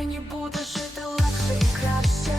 мені буде жити легше і краще.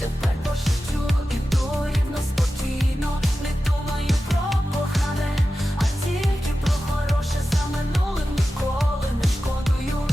Тепер по життю іду рівно спокійно, не думаю про погане, а тільки про хороше за минулим ніколи не шкодую.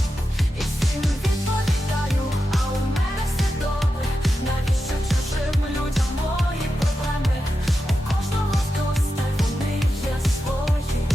І всім відповідаю, а у мене все добре. Навіщо чужим людям мої проблеми? У кожного та вони є свої.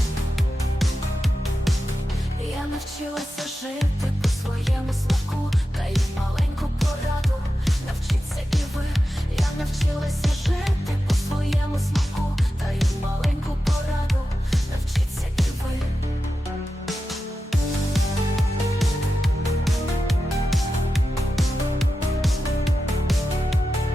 Я навчилася жити по своєму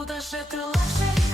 буде жити легше і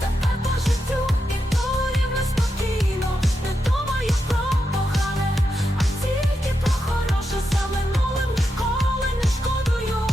Тепер по життю іду рівно спокійно. Не думаю про погане, а тільки про хороше. За минулим ніколи не шкодую.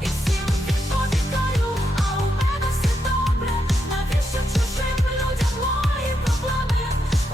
І всім відповідаю, а у мене все добре. Навіщо чужим людям мої проблеми?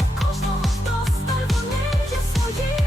У кожного вдосталь вони є свої.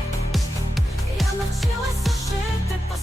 Я навчилася жити по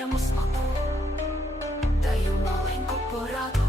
своєму смаку. Даю маленьку пораду,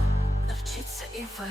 навчіться і ви.